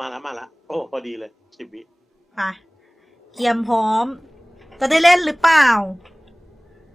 มาแล้วมาแล้วโอ้พอดีเลยสิบวิไปเตรียมพร้อม จะได้เล่นหรือเปล่า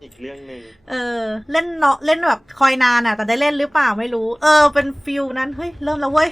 อีกเรื่องหนึ่งเออ เล่นเนาะเล่นแบบคอยนานอะ แต่ได้เล่นหรือเปล่าไม่รู้ เออ เป็นฟิลนั้นเฮ้ยเริ่มแล้วเว้ย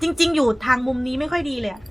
จริง ๆ อยู่ทางมุมนี้ไม่ค่อยดีเลยอะ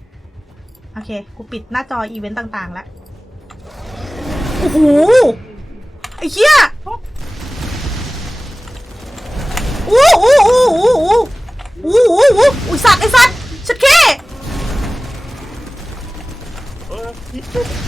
โอเค กูปิดหน้าจออีเวนต์ต่าง ๆ แล้ว โอ้โห ไอ้เหี้ย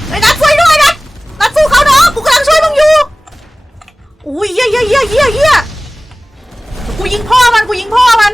ไอ้นัดช่วยด้วยนัดนัดสู้เขาน้องกูกำลังช่วยมึงอยู่อุ้ยเหี้ยเหี้ยเหี้ยเหี้ยเหี้ยกูยิงพ่อมันกูยิงพ่อมัน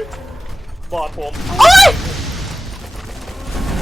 บอดผมโอ้ย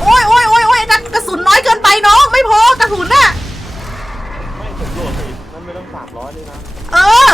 โอ้ยโอ้ยโอ้ยโอ้ยนัดกระสุนน้อยเกินไปน้องไม่พอกระสุนน่ะไม่ผมโหลดผิดมันไม่ต้องสามร้อยเลยนะเออ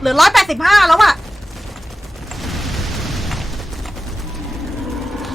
เหลือร้อยแปดสิบห้าแล้วอะ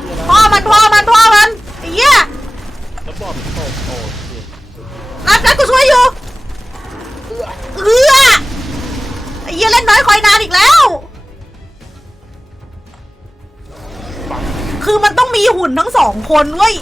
เชี่ยแล้ว พ่อมันพ่อมันพ่อมันไอ้เหี้ย แล้ว บอมตกโอ้เชี่ยนัดนัดกูช่วยอยู่เอือไอ้เหี้ยเล่นน้อยคอยนานอีกแล้ว คือมันต้องมีหุ่นทั้งสองคนเว้ย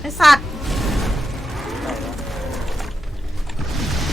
ไอสัตว์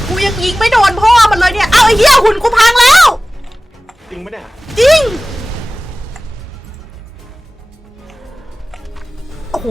กูยังยิงไม่โดนพ่อมันเลยเนี่ย เอาไอ้เหี้ยหุ่นกูพังแล้ว จริงปะเนี่ยจริง โอ้โห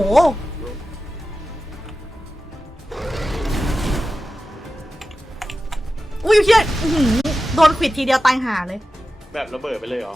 อุ้ยเฮียอื้อหือโดนขวิดทีเดียวตายห่าเลย แบบระเบิดไปเลยเหรอ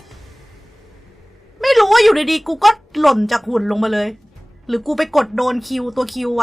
ไม่รู้ว่าอยู่ดีๆ กูก็หล่นจากหุ่นลงมาเลย หรือกูไปกดโดนคิวตัวคิววะ